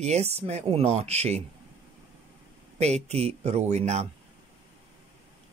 Pjesme u noći 5. rujna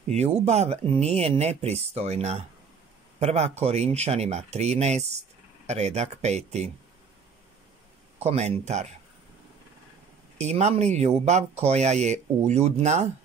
Ljubav nije nepristojna. Prva Korinčanima 13, redak 5. Komentar Imam li ljubav koja je uljudna,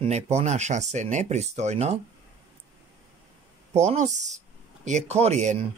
ne ponaša se nepristojno? Ponos je korijen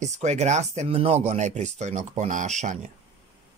iz kojeg raste mnogo nepristojnog ponašanja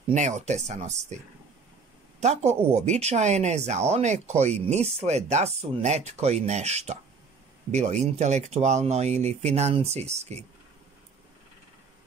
neotesanosti. Tako uobičajene za one koji misle da su netko i nešto, bilo intelektualno ili financijski.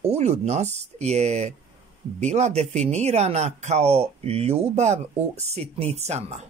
Uljudnost je bila definirana kao ljubav u sitnicama,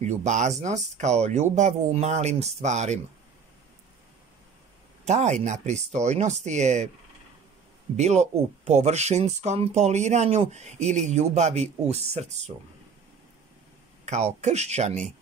ljubaznost kao ljubav u malim stvarima. Tajna pristojnosti je bilo u površinskom poliranju ili ljubavi u srcu. Kao kršćani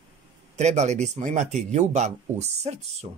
trebali bismo imati ljubav u srcu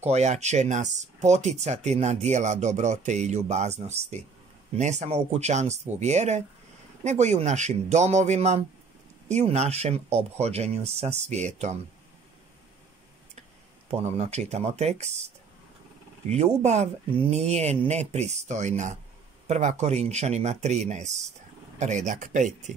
koja će nas poticati na dijela dobrote i ljubaznosti, ne samo u kućanstvu vjere, nego i u našim domovima i u našem obhođenju sa svijetom. Ponovno čitamo tekst. Ljubav nije nepristojna. Prva Korinčanima 13, redak peti.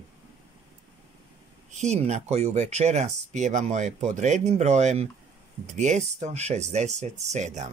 Himna koju večera spjevamo je pod rednim brojem 267.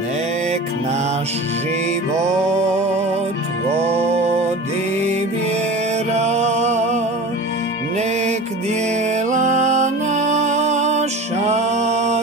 Nek naš život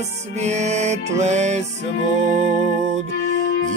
svijetle svud,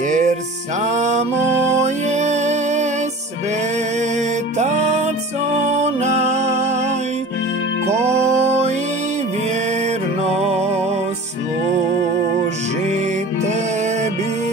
jer samo je svetac onaj koji vjerno služi tebi,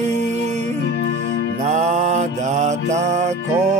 nada također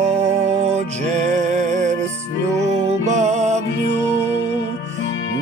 s ljubavlju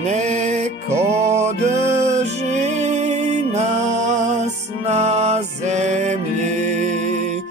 neko drži землі,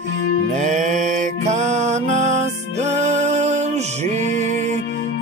нека нас держи,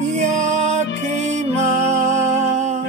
який ма,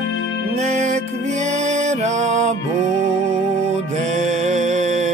нек віра буде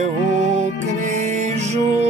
у крижу.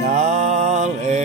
Далеко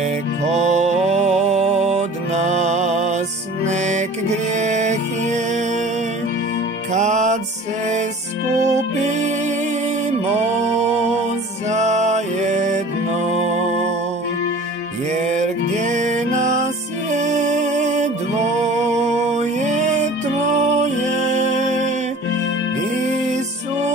kad se